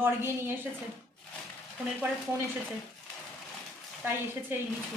বর গিয়ে নিয়ে এসেছে। ফোনের পরে ফোন এসেছে। তাই এসেছে এই লিচু।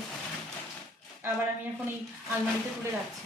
আবার আমি এখন এই আলমারিতে তুলে রাখছি।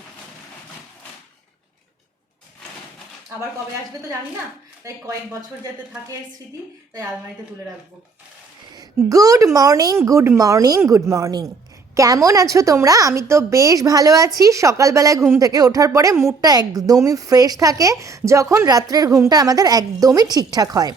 আবার কবে আসবে তো জানি না। তাই কয়েক বছর যাতে থাকে এর স্মৃতি, তাই আলমারিতে তুলে রাখব। Good morning good morning good morning. কেমন আছো তোমরা? আমি তো বেশ ভালো আছি। সকালবেলায় ঘুম থেকে ওঠার পরে মুডটা একদমই ফ্রেশ থাকে, যখন রাত্রের ঘুমটা আমাদের একদমই ঠিকঠাক হয়।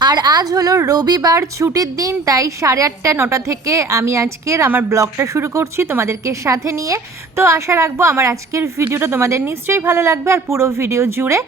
আর আজ হলো রবিবার, ছুটির দিন, তাই সাড়ে আটটা, নটা থেকে আমি আজকের আমার ব্লগটা শুরু করছি তোমাদেরকে সাথে নিয়ে। তো আশা রাখব আমার আজকের ভিডিওটা তোমাদের নিশ্চয়ই ভালো লাগবে আর পুরো ভিডিও জুড়ে।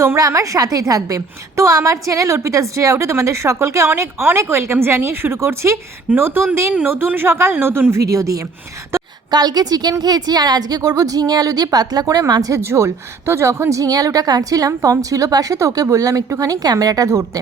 তোমরা আমার সাথেই থাকবে। তো আমার চ্যানেল অর্পিতাস ডে আউটে তোমাদের সকলকে অনেক অনেক ওয়েলকাম জানিয়ে শুরু করছি নতুন দিন, নতুন সকাল, নতুন ভিডিও দিয়ে। তো কালকে চিকেন খেয়েছি আর আজকে করব ঝিঙে আলু দিয়ে পাতলা করে মাছের ঝোল। তো যখন ঝিঙে আলুটা কাটছিলাম, পম ছিল পাশে, তো ওকে বললাম একটুখানি ক্যামেরাটা ধরতে।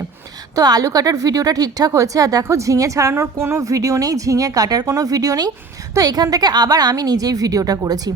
তো আলু কাটার ভিডিওটা ঠিকঠাক হয়েছে আর দেখো ঝিঙে ছাড়ানোর কোনো ভিডিও নেই, ঝিঙে কাটার কোনো ভিডিও নেই। তো এখান থেকে আবার আমি নিজেই ভিডিওটা করেছি।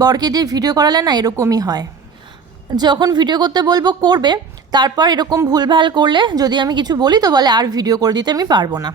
বরকে দিয়ে ভিডিও করালে না এরকমই হয়। যখন ভিডিও করতে বলব, করবে। তারপর এরকম ভুলভাল করলে যদি আমি কিছু বলি, তো বলে আর ভিডিও করে দিতে আমি পারব না।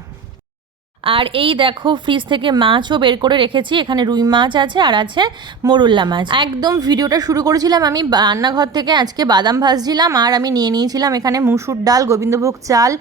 আর এই দেখো ফ্রিজ থেকে মাছও বের করে রেখেছি। এখানে রুই মাছ আছে আর আছে মোরুল্লা মাছ। একদম ভিডিওটা শুরু করেছিলাম আমি রান্নাঘর থেকে, আজকে বাদাম ভাজছিলাম আর আমি নিয়ে নিয়েছিলাম এখানে মুসুর ডাল, গোবিন্দভোগ চাল,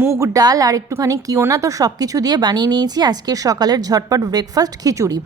মুগ ডাল আর একটুখানি কিওনা। তো সব কিছু দিয়ে বানিয়ে নিয়েছি আজকে সকালের ঝটপট ব্রেকফাস্ট খিচুড়ি।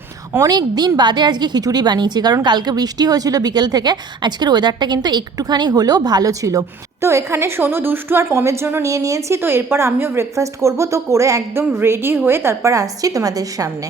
অনেক দিন বাদে আজকে খিচুড়ি বানিয়েছি, কারণ কালকে বৃষ্টি হয়েছিল বিকেল থেকে। আজকের ওয়েদারটা কিন্তু একটুখানি হলেও ভালো ছিল। তো এখানে সোনু দুষ্টু আর পমের জন্য নিয়ে নিয়েছি, তো এরপর আমিও ব্রেকফাস্ট করব। তো করে একদম রেডি হয়ে তারপর আসছি তোমাদের সামনে।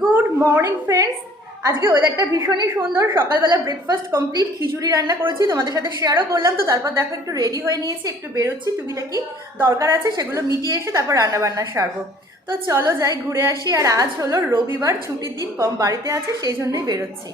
গুড মর্নিং ফ্রেন্ডস আজকে ওয়েদারটা ভীষণই সুন্দর। সকালবেলা ব্রেকফাস্ট কমপ্লিট খিচুড়ি রান্না করেছি, তোমাদের সাথে শেয়ারও করলাম। তো তারপর দেখো একটু রেডি হয়ে নিয়েছি, একটু বেরোচ্ছি। তুমি টুকিটাকি দরকার আছে, সেগুলো মিটিয়ে এসে তারপর রান্না বান্না সারবো। তো চলো যাই, ঘুরে আসি। আর আজ হলো রবিবার, ছুটির দিন কম বাড়িতে আছে, সেই জন্যই বেরোচ্ছি।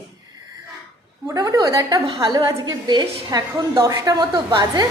মোটামুটি ওয়েদারটা ভালো আজকে বেশ এখন দশটা মতো বাজে।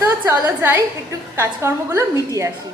তো চলো যাই একটু কাজকর্মগুলো মিটিয়ে আসি।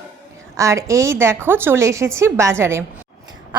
আর এই দেখো চলে এসেছি বাজারে।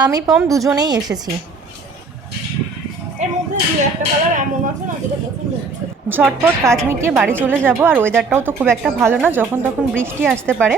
আমি পম দুজনেই এসেছি। ঝটপট কাজ মিটিয়ে বাড়ি চলে যাব আর ওয়েদারটাও তো খুব একটা ভালো না যখন তখন বৃষ্টি আসতে পারে।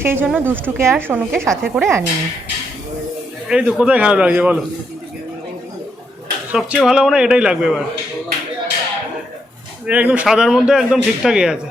সেই জন্য দুষ্টুকে আর সোনুকে সাথে করে আনিনি। এই তো কোথায় খারাপ লাগছে বলো? সবচেয়ে ভালো মনে এটাই লাগবে এবার। একদম সাদার মধ্যে একদম ঠিকঠাকই আছে।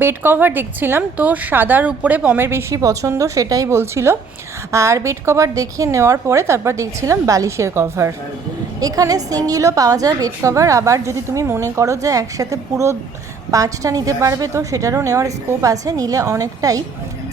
বেড কভার দেখছিলাম, তো সাদার উপরে পমের বেশি পছন্দ সেটাই বলছিল। আর বেড কভার দেখে নেওয়ার পরে তারপর দেখছিলাম বালিশের কভার। এখানে সিঙ্গিলও পাওয়া যায় বেড কভার, আবার যদি তুমি মনে করো যে একসাথে পুরো পাঁচটা নিতে পারবে তো সেটারও নেওয়ার স্কোপ আছে, নিলে অনেকটাই।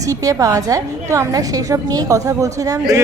চিপে পাওয়া যায়। তো আমরা সেই সব নিয়েই কথা বলছিলাম যে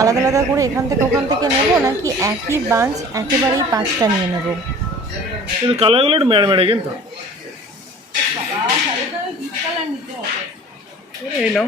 আলাদা আলাদা করে এখান থেকে ওখান থেকে নেব নাকি একই বাঞ্চ একেবারেই পাঁচটা নিয়ে নেব? কিন্তু কালারগুলো একটু মেড়ে মেড়ে কিন্তু। এই নাও।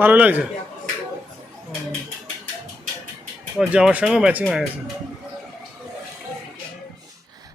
ভালো লাগছে। তোমার জামার সঙ্গে ম্যাচিং হয়ে গেছে।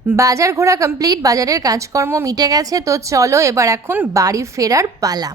বাজার ঘোরা কমপ্লিট বাজারের কাজকর্ম মিটে গেছে তো চলো এবার এখন বাড়ি ফেরার পালা।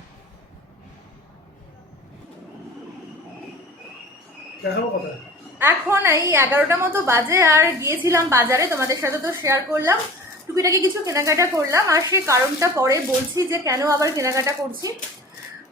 এখন এই এগারোটা মতো বাজে আর গিয়েছিলাম বাজারে তোমাদের সাথে তো শেয়ার করলাম। টুকিটাকি কিছু কেনাকাটা করলাম আর সেই কারণটা পরে বলছি যে কেন আবার কেনাকাটা করছি।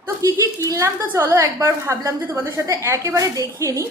তো কি কি কিনলাম তো চলো একবার ভাবলাম যে তোমাদের সাথে একেবারে দেখিয়ে নিই।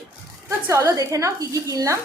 তো চলো দেখে নাও কি কি কিনলাম।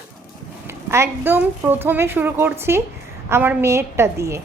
একদম প্রথমে শুরু করছি আমার মেয়েরটা দিয়ে।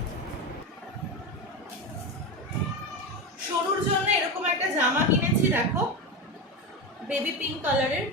সরুর জন্য এরকম একটা জামা কিনেছি, দেখো। বেবি পিঙ্ক কালারের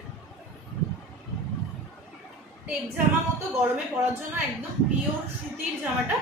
টেপ জামা মতো গরমে পরার জন্য একদম পিওর সুতির জামাটা।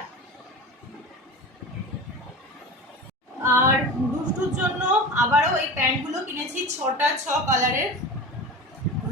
আর দুষ্টুর জন্য আবারও এই প্যান্টগুলো কিনেছি, ছটা ছ কালারের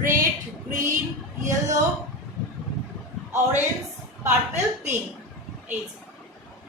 red green yellow orange purple pink এই যে,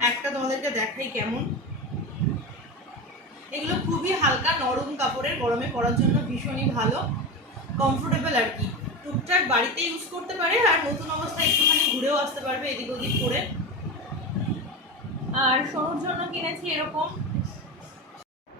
একটা তোমাদেরকে দেখাই কেমন। এগুলো খুবই হালকা নরম কাপড়ের, গরমে পরার জন্য ভীষণই ভালো। কমফোর্টেবল আর কি। টুকটাক বাড়িতে ইউজ করতে পারে আর নতুন অবস্থায় একটুখানি ঘুরেও আসতে পারবে এদিক ওদিক করে। আর সোনুর জন্য কিনেছি এরকম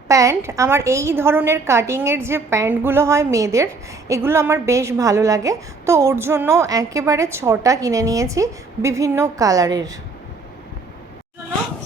প্যান্ট আমার এই ধরনের কাটিংয়ের যে প্যান্টগুলো হয় মেয়েদের এগুলো আমার বেশ ভালো লাগে। তো ওর জন্য একেবারে ছটা কিনে নিয়েছি বিভিন্ন কালারের।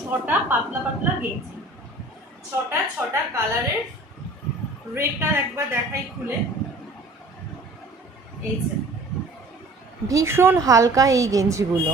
ছটা পাতলা পাতলা গেঞ্জি। ছটা ছটা কালারের রেডটা একবার দেখাই খুলে। এই যে। ভীষণ হালকা এই গেঞ্জিগুলো।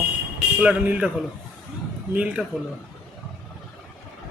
নীলটা খোলো। নীলটা খোলো।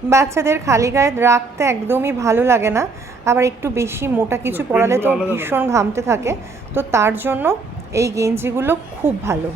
বাচ্চাদের খালি গায়ে রাখতে একদমই ভালো লাগে না। আবার একটু বেশি মোটা কিছু পরালে তো ভীষণ ঘামতে থাকে। তো তার জন্য এই গেঞ্জিগুলো খুব ভালো।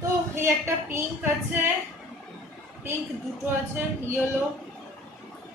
তো এই একটা পিঙ্ক আছে। পিঙ্ক দুটো আছে ইয়েলো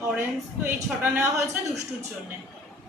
অরেঞ্জ তো এই ছটা নেওয়া হয়েছে দুষ্টুর জন্য।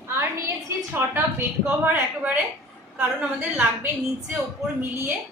আর নিয়েছি ছটা বেড কভার একেবারে কারণ আমাদের লাগবে নিচে ওপর মিলিয়ে।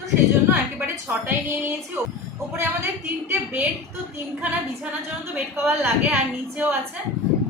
তো সেই জন্য একেবারে ছটাই নিয়ে নিয়েছি। ও- ওপরে আমাদের তিনটে বেড তো তিনখানা বিছানার জন্য তো বেড কভার লাগে আর নিচেও আছে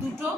দুটো।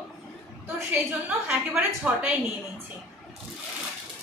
তো সেই জন্য একেবারে ছটাই নিয়ে নিয়েছি।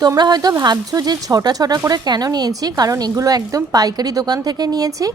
তোমরা হয়তো ভাবছ যে ছটা ছটা করে কেন নিয়েছি? কারণ এগুলো একদম পাইকারি দোকান থেকে নিয়েছি।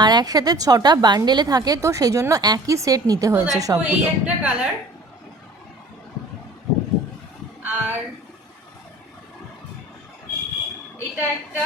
আর একসাথে ছটা বান্ডেলে থাকে তো সেই জন্য একই সেট নিতে হয়েছে দেখো, এই সবগুলো। একটা কালার আর এটা একটা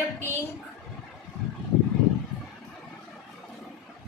এটা পিঙ্ক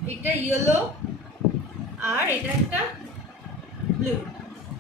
এটা ইয়েলো আর এটা একটা ব্লু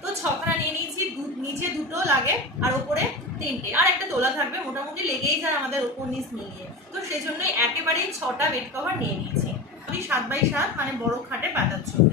তো ছখানা নিয়ে নিয়েছি দু- নিচে দুটো লাগে আর ওপরে তিনটে। আর একটা তোলা থাকবে মোটামুটি লেগেই যায় আমাদের ওপর নিচ মিলিয়ে। তো সেই জন্যই একেবারেই ছটা বেড কভার নিয়ে নিয়েছি। আমি সাত বাই সাত মানে বড় খাটে পাতার জন্য।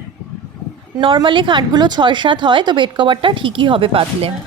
নর্মালি খাটগুলো ছয় সাত হয় তো বেড কভারটা ঠিকই হবে পাতলে। না।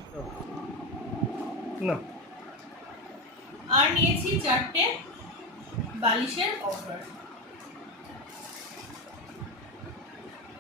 আর নিয়েছি চারটে বালিশের অফার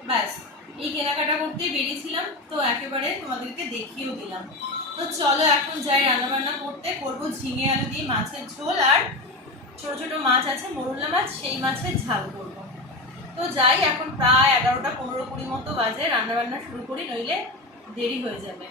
ব্যাস, এই কেনাকাটা করতে বেরিয়েছিলাম, তো একেবারে তোমাদেরকে দেখিয়েও দিলাম। তো চলো এখন যাই রান্নাবান্না করতে, করব ঝিঙে আলু দিয়ে মাছের ঝোল, আর ছোট ছোট মাছ আছে, মোরলা মাছ, সেই মাছের ঝাল করব। তো যাই, এখন প্রায় এগারোটা পনেরো কুড়ি মতো বাজে, রান্নাবান্না শুরু করি, নইলে দেরি হয়ে যাবে।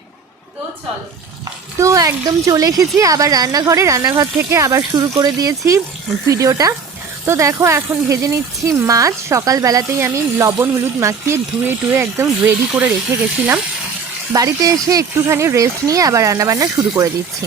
তো একদম চলে এসেছি, আবার রান্নাঘরে। রান্নাঘর থেকে আবার শুরু করে দিয়েছি ভিডিওটা। তো দেখো, এখন ভেজে নিচ্ছি মাছ। সকালবেলাতেই আমি লবণ হলুদ মাখিয়ে ধুয়ে টুয়ে একদম রেডি করে রেখে গেছিলাম। বাড়িতে এসে একটুখানি রেস্ট নিয়ে আবার রান্নাবান্না শুরু করে দিচ্ছি।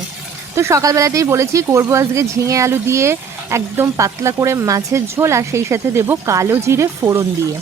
তো সকালবেলাতেই বলেছি, করব আজকে ঝিঙে আলু দিয়ে একদম পাতলা করে মাছের ঝোল, আর সেই সাথে দেবো কালো জিরে ফোড়ন দিয়ে।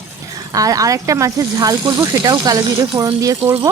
আর আরেকটা মাছের ঝাল করব, সেটাও কালো জিরে ফোড়ন দিয়ে করব।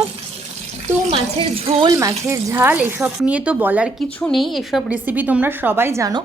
তো মাছের ঝোল, মাছের ঝাল, এসব নিয়ে তো বলার কিছু নেই। এসব রেসিপি তোমরা সবাই জানো।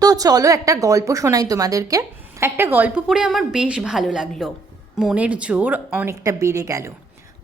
তো চলো একটা গল্প শোনাই তোমাদেরকে। একটা গল্প পড়ে আমার বেশ ভালো লাগল। মনের জোর অনেকটা বেড়ে গেল।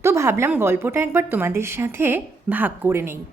তো ভাবলাম গল্পটা একবার তোমাদের সাথে ভাগ করে নেই।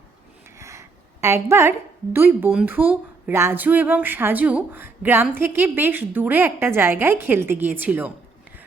একবার দুই বন্ধু, রাজু এবং সাজু, গ্রাম থেকে বেশ দূরে একটা জায়গায় খেলতে গিয়েছিল।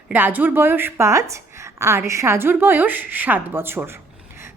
রাজুর বয়স পাঁচ আর সাজুর বয়স সাত বছর।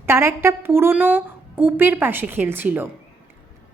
তার একটা পুরনো কূপের পাশে খেলছিল।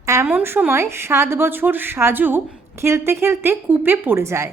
এমন সময় সাত বছর সাজু খেলতে খেলতে কূপে পড়ে যায়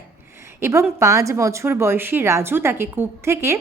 এবং পাঁচ বছর বয়সী রাজু তাকে কূপ থেকে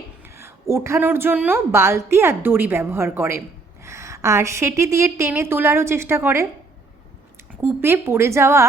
ওঠানোর জন্য বালতি আর দড়ি ব্যবহার করে আর সেটি দিয়ে টেনে তোলারও চেষ্টা করে। কূপে পড়ে যাওয়া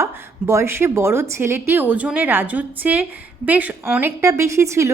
বয়সে বড় ছেলেটি ওজনে রাজুর চেয়ে বেশ অনেকটা বেশি ছিল।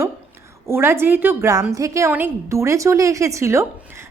ওরা যেহেতু গ্রাম থেকে অনেক দূরে চলে এসেছিল,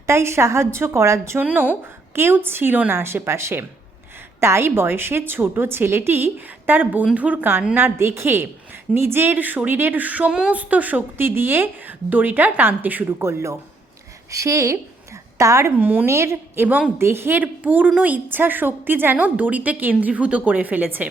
তাই সাহায্য করার জন্য কেউ ছিল না আশেপাশে। তাই বয়সের ছোট ছেলেটি তার বন্ধুর কান্না দেখে নিজের শরীরের সমস্ত শক্তি দিয়ে দড়িটা টানতে শুরু করল। সে তার মনের এবং দেহের পূর্ণ ইচ্ছা শক্তি যেন দড়িতে কেন্দ্রীভূত করে ফেলেছে।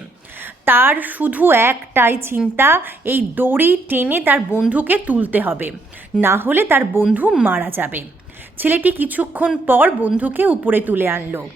তার শুধু একটাই চিন্তা, এই দড়ি টেনে তার বন্ধুকে তুলতে হবে। না হলে তার বন্ধু মারা যাবে। ছেলেটি কিছুক্ষণ পর বন্ধুকে উপরে তুলে আনলো।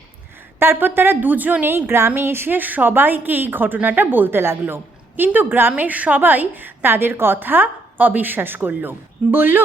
তারপর তারা দুজনেই গ্রামে এসে সবাইকে এই ঘটনাটা বলতে লাগল। কিন্তু গ্রামের সবাই তাদের কথা অবিশ্বাস করল। বলল,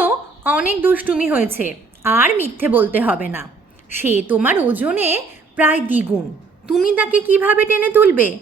অনেক দুষ্টুমি হয়েছে, আর মিথ্যে বলতে হবে না। সে তোমার ওজনে প্রায় দ্বিগুণ। তুমি তাকে কীভাবে টেনে তুলবে?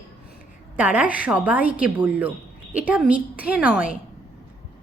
তারা সবাইকে বলল, এটা মিথ্যে নয়।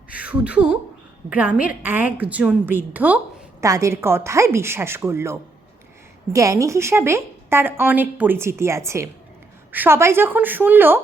শুধু গ্রামের একজন বৃদ্ধ তাদের কথায় বিশ্বাস করল। জ্ঞানী হিসাবে তার অনেক পরিচিতি আছে। সবাই যখন শুনল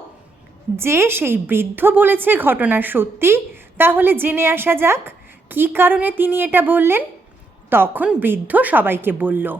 যে সেই বৃদ্ধ বলেছে ঘটনা সত্যি, তাহলে জেনে আসা যাক, কী কারণে তিনি এটা বললেন? তখন বৃদ্ধ সবাইকে বলল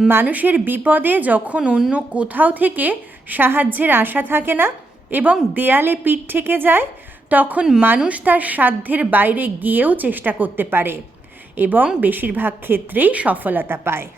মানুষের বিপদে যখন অন্য কোথাও থেকে সাহায্যের আশা থাকে না এবং দেয়ালে পিঠ থেকে যায়, তখন মানুষ তার সাধ্যের বাইরে গিয়েও চেষ্টা করতে পারে এবং বেশিরভাগ ক্ষেত্রেই সফলতা পায়।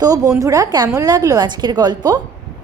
তো বন্ধুরা, কেমন লাগল আজকের গল্প?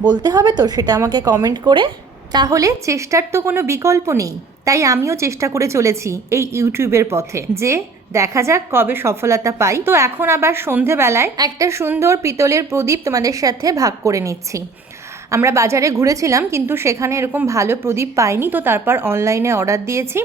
বলতে হবে তো সেটা আমাকে কমেন্ট করে। তাহলে চেষ্টার তো কোনো বিকল্প নেই, তাই আমিও চেষ্টা করে চলেছি এই ইউটিউবের পথে যে দেখা যাক কবে সফলতা পাই। তো এখন আবার সন্ধেবেলায় একটা সুন্দর পিতলের প্রদীপ তোমাদের সাথে ভাগ করে নিচ্ছি। আমরা বাজারে ঘুরেছিলাম, কিন্তু সেখানে এরকম ভালো প্রদীপ পাইনি, তো তারপর অনলাইনে অর্ডার দিয়েছি।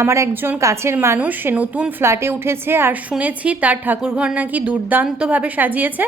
আমার একজন কাছের মানুষ, সে নতুন ফ্ল্যাটে উঠেছে আর শুনেছি তার ঠাকুরঘর নাকি দুর্দান্তভাবে সাজিয়েছে।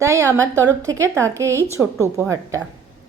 তাই আমার তরফ থেকে তাকে এই ছোট্ট উপহারটা।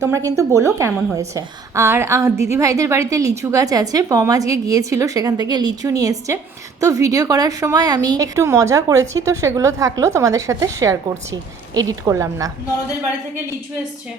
তোমরা কিন্তু বলো কেমন হয়েছে। আর দিদিভাইদের বাড়িতে লিচু গাছ আছে পম আজকে গিয়েছিল সেখান থেকে লিচু নিয়ে এসছে। তো ভিডিও করার সময় আমি একটু মজা করেছি তো সেগুলো থাকল তোমাদের সাথে শেয়ার করছি। এডিট করলাম না। ননদের বাড়ি থেকে লিচু এসছে।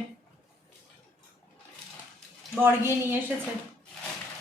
বর গিয়ে নিয়ে এসেছে।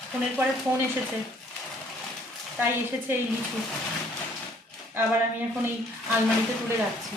ফোনের পরে ফোন এসেছে। তাই এসেছে এই লিচু। আবার আমি এখন এই আলমারিতে তুলে রাখছি।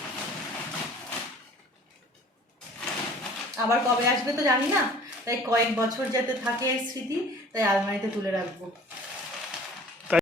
আবার কবে আসবে তো জানি না। তাই কয়েক বছর যাতে থাকে স্মৃতি, তাই আলমারিতে তুলে রাখব।